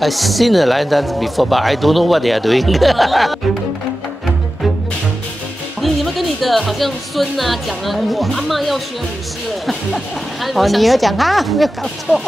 I've seen the lion dance before, but I don't know what they are doing. 你有没有跟你的好像孙啊讲啊，我阿妈要学舞狮了？哦，女儿讲 啊，没有搞错。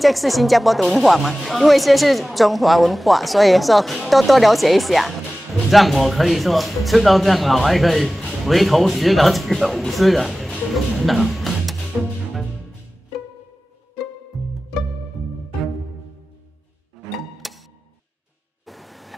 这是新加坡的文化嘛，因为这是中华文化，所以说多多了解一下。让我可以说吃到这样老，还可以回头学到这个舞狮的，真的。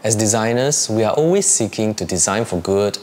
As designers, we are always seeking to design for good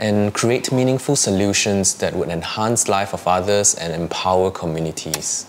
and create meaningful solutions that would enhance life of others and empower communities.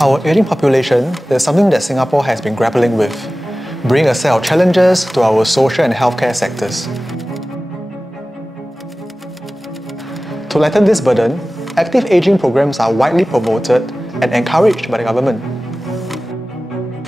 Our aging population is something that Singapore has been grappling with, bringing a set of challenges to our social and healthcare sectors. To lighten this burden, active aging programs are widely promoted and encouraged by the government.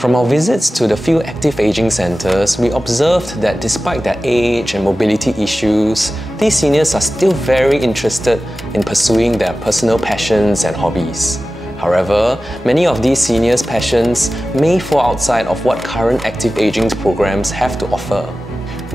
From our visits to the few active aging centres, we observed that despite their age and mobility issues, these seniors are still very interested in pursuing their personal passions and hobbies. However, many of these seniors' passions may fall outside of what current active aging programs have to offer.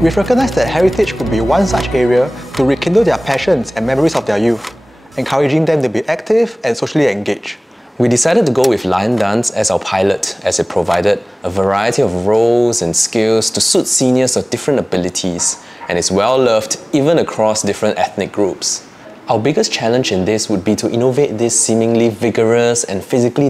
We've recognised that heritage could be one such area to rekindle their passions and memories of their youth, encouraging them to be active and socially engaged. We decided to go with Lion Dance as our pilot as it provided a variety of roles and skills to suit seniors of different abilities and is well loved even across different ethnic groups. Our biggest challenge in this would be to innovate this seemingly vigorous and physically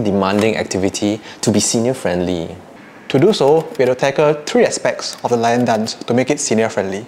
demanding activity to be senior friendly. To do so, we had to tackle three aspects of the lion dance to make it senior friendly.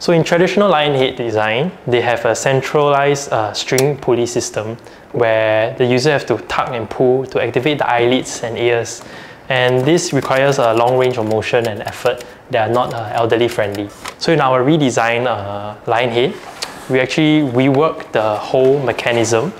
So in traditional lion head design, they have a centralized uh, string pulley system where the user have to tug and pull to activate the eyelids and ears. And this requires a long range of motion and effort that are not uh, elderly friendly. So in our redesigned uh, lion head, we actually rework the whole mechanism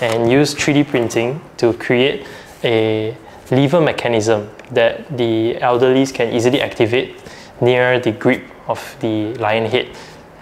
and use 3D printing to create a lever mechanism that the elderlies can easily activate near the grip of the lion head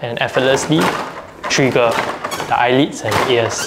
and effortlessly trigger the eyelids and ears.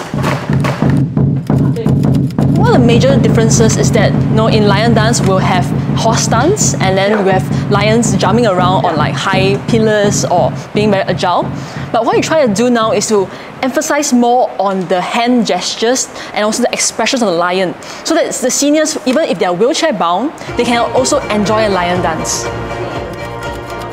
One of the major differences is that you know, in lion dance we'll have horse dance and then we have lions jumping around on like high pillars or being very agile. But what we try to do now is to emphasize more on the hand gestures and also the expressions of the lion so that the seniors, even if they are wheelchair bound, they can also enjoy a lion dance.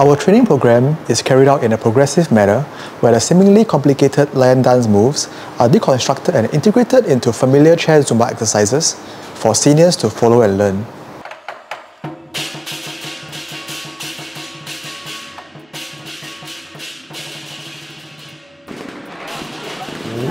Our training program is carried out in a progressive manner where the seemingly complicated lion dance moves are deconstructed and integrated into familiar chair Zumba exercises for seniors to follow and learn.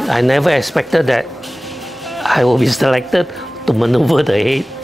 I never expected that I will be selected to maneuver the head.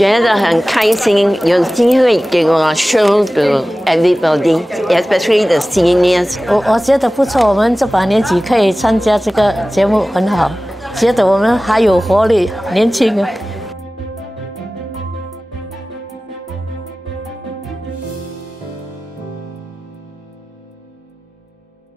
觉得很开心，有机会给我 show to everybody, especially the seniors. 我我觉得不错，我们这把年纪可以参加这个节目很好，觉得我们还有活力，年轻。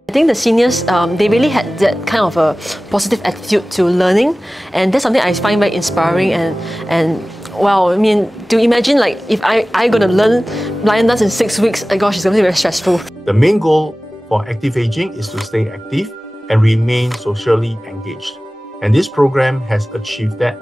I think the seniors, um, they really had that kind of a positive attitude to learning, and that's something I find very inspiring. And and well, I mean, to imagine like if I I gonna learn lion dance in six weeks, oh gosh, it's gonna be very stressful. The main goal for active aging is to stay active and remain socially engaged, and this program has achieved that.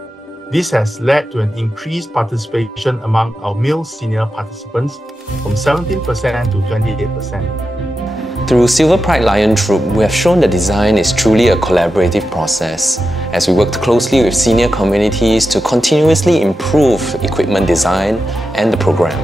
This has led to an increased participation among our male senior participants from 17% to 28%. Through Silver Pride Lion Troupe, we have shown that design is truly a collaborative process as we worked closely with senior communities to continuously improve equipment design and the program.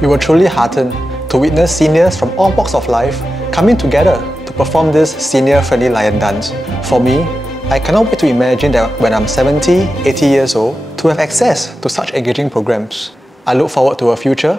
We were truly heartened to witness seniors from all walks of life coming together to perform this senior-friendly lion dance. For me, I cannot wait to imagine that when I'm 70, 80 years old, to have access to such engaging programs. I look forward to a future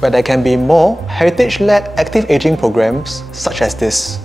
where there can be more heritage-led active aging programs such as this.